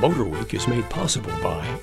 Motor Week is made possible by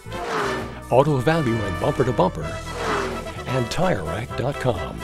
Auto Value and Bumper to Bumper and TireRack.com.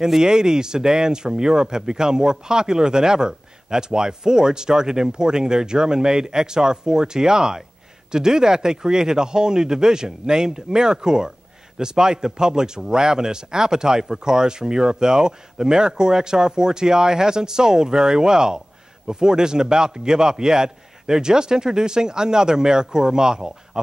In the 80s, sedans from Europe have become more popular than ever. That's why Ford started importing their German-made XR4 Ti. To do that, they created a whole new division named Merkur. Despite the public's ravenous appetite for cars from Europe, though, the Merkur XR4 Ti hasn't sold very well. But Ford isn't about to give up yet. They're just introducing another Merkur model, a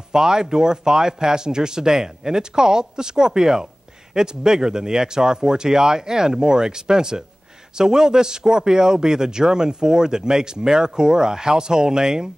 five-door, five-passenger sedan, and it's called the Scorpio. It's bigger than the XR4 Ti and more expensive. So will this Scorpio be the German Ford that makes Merkur a household name?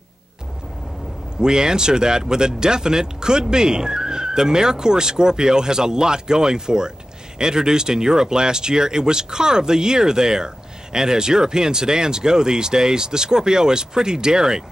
We answer that with a definite could be. The Merkur Scorpio has a lot going for it. Introduced in Europe last year, it was car of the year there. And as European sedans go these days, the Scorpio is pretty daring.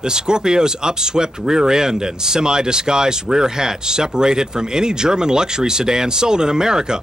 The Scorpio's upswept rear end and semi-disguised rear hatch separate it from any German luxury sedan sold in America.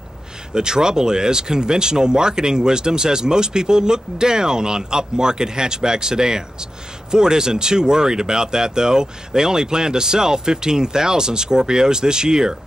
The trouble is, conventional marketing wisdom says most people look down on upmarket hatchback sedans. Ford isn't too worried about that, though. They only plan to sell 15,000 Scorpios this year.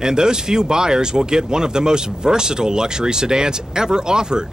And those few buyers will get one of the most versatile luxury sedans ever offered.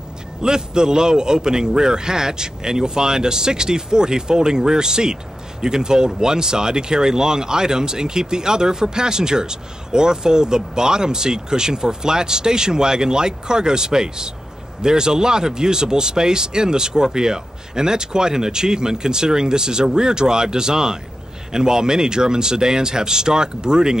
Lift the low opening rear hatch and you'll find a 60-40 folding rear seat. You can fold one side to carry long items and keep the other for passengers, or fold the bottom seat cushion for flat station wagon-like cargo space. There's a lot of usable space in the Scorpio, and that's quite an achievement considering this is a rear drive design. And while many German sedans have stark, brooding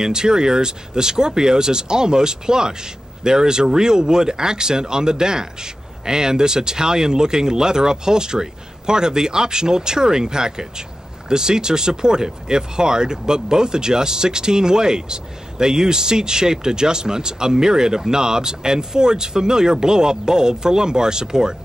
interiors, the Scorpio's is almost plush. There is a real wood accent on the dash, and this Italian-looking leather upholstery, part of the optional touring package. The seats are supportive, if hard, but both adjust 16 ways. They use seat-shaped adjustments, a myriad of knobs, and Ford's familiar blow-up bulb for lumbar support.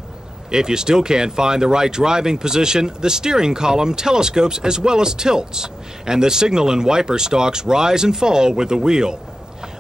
If you still can't find the right driving position, the steering column telescopes as well as tilts, and the signal and wiper stalks rise and fall with the wheel.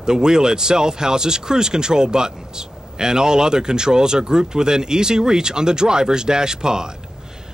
The wheel itself houses cruise control buttons and all other controls are grouped within easy reach on the driver's dash pod.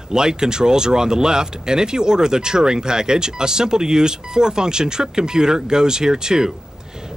Light controls are on the left, and if you order the Touring package, a simple-to-use four-function trip computer goes here too.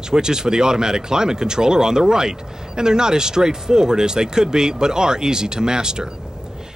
Switches for the automatic climate control are on the right, and they're not as straightforward as they could be, but are easy to master.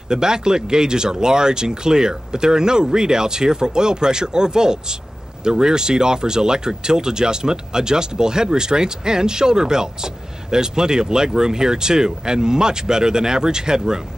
The backlit gauges are large and clear, but there are no readouts here for oil pressure or volts. The rear seat offers electric tilt adjustment, adjustable head restraints, and shoulder belts. There's plenty of legroom here too, and much better than average headroom.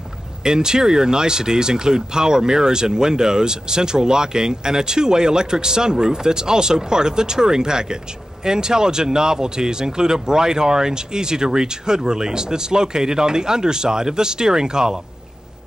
Interior niceties include power mirrors and windows, central locking, and a two-way electric sunroof that's also part of the touring package. Intelligent novelties include a bright orange, easy-to-reach hood release that's located on the underside of the steering column.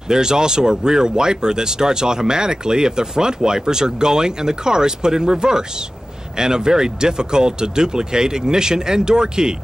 There's also a rear wiper that starts automatically if the front wipers are going and the car is put in reverse, and a very difficult to duplicate ignition and door key,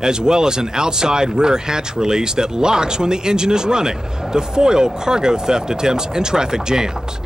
as well as an outside rear hatch release that locks when the engine is running to foil cargo theft attempts and traffic jams,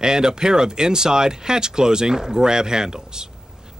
and a pair of inside hatch closing grab handles.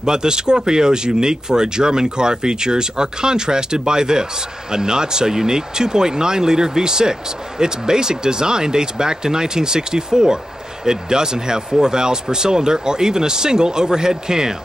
But the Scorpio's unique for a German car features are contrasted by this, a not so unique 2.9 liter V6. Its basic design dates back to 1964. It doesn't have four valves per cylinder or even a single overhead cam.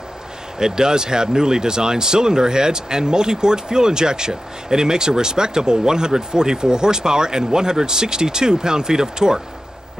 It does have newly designed cylinder heads and multi-port fuel injection, and it makes a respectable 144 horsepower and 162 pound-feet of torque.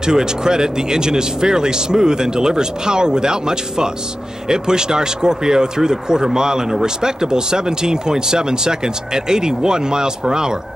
To its credit, the engine is fairly smooth and delivers power without much fuss. It pushed our Scorpio through the quarter mile in a respectable 17.7 seconds at 81 miles per hour.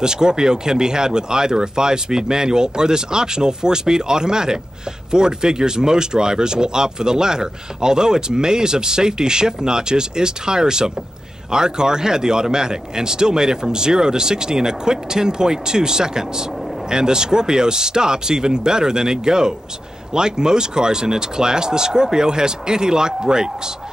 The Scorpio can be had with either a 5-speed manual or this optional 4-speed automatic. Ford figures most drivers will opt for the latter, although its maze of safety shift notches is tiresome. Our car had the automatic and still made it from 0 to 60 in a quick 10.2 seconds. And the Scorpio stops even better than it goes. Like most cars in its class, the Scorpio has anti-lock brakes.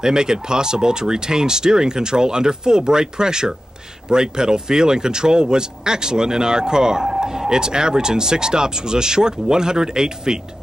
They make it possible to retain steering control under full brake pressure. Brake pedal feel and control was excellent in our car. Its average in six stops was a short 108 feet.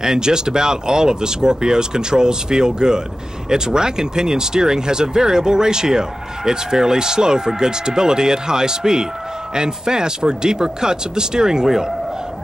And just about all of the Scorpio's controls feel good. Its rack and pinion steering has a variable ratio. It's fairly slow for good stability at high speed, and fast for deeper cuts of the steering wheel.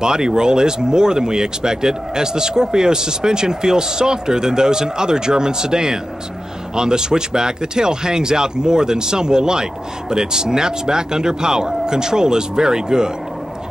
body roll is more than we expected, as the Scorpio's suspension feels softer than those in other German sedans. On the switchback, the tail hangs out more than some will like, but it snaps back under power. Control is very good.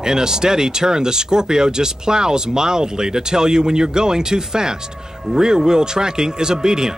In a steady turn, the Scorpio just plows mildly to tell you when you're going too fast. Rear wheel tracking is obedient.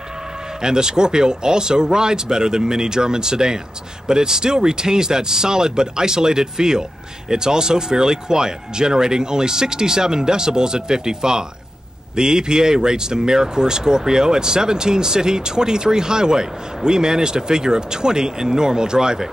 And the Scorpio also rides better than many German sedans, but it still retains that solid but isolated feel. It's also fairly quiet, generating only 67 decibels at 55. The EPA rates the Merkur Scorpio at 17 city, 23 highway. We managed a figure of 20 in normal driving.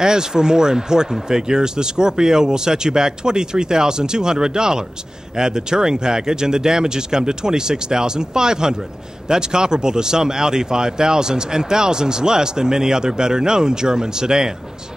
As for more important figures, the Scorpio will set you back $23,200. Add the touring package and the damages come to $26,500. That's comparable to some Audi 5000s and thousands less than many other better known German sedans.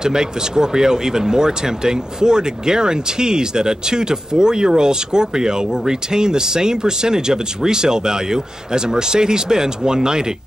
To make the Scorpio even more tempting, Ford guarantees that a two to four year old Scorpio will retain the same percentage of its resale value as a Mercedes Benz 190.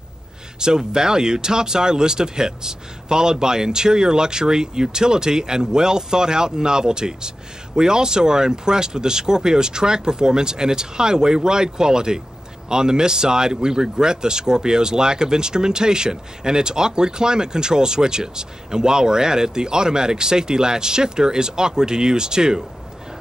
So value tops our list of hits, followed by interior luxury, utility, and well thought out novelties. We also are impressed with the Scorpio's track performance and its highway ride quality. On the miss side, we regret the Scorpio's lack of instrumentation and its awkward climate control switches. And while we're at it, the automatic safety latch shifter is awkward to use too.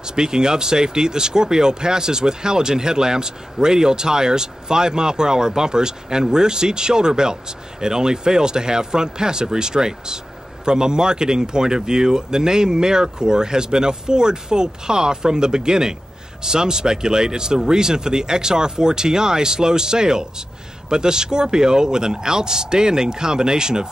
Speaking of safety, the Scorpio passes with halogen headlamps, radial tires, 5 mile per hour bumpers, and rear seat shoulder belts. It only fails to have front passive restraints. From a marketing point of view, the name Merkur has been a Ford faux pas from the beginning. Some speculate it's the reason for the XR4 Ti slow sales. But the Scorpio, with an outstanding combination of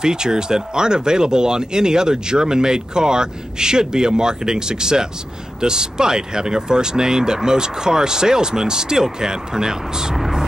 features that aren't available on any other German made car, should be a marketing success, despite having a first name that most car salesmen still can't pronounce.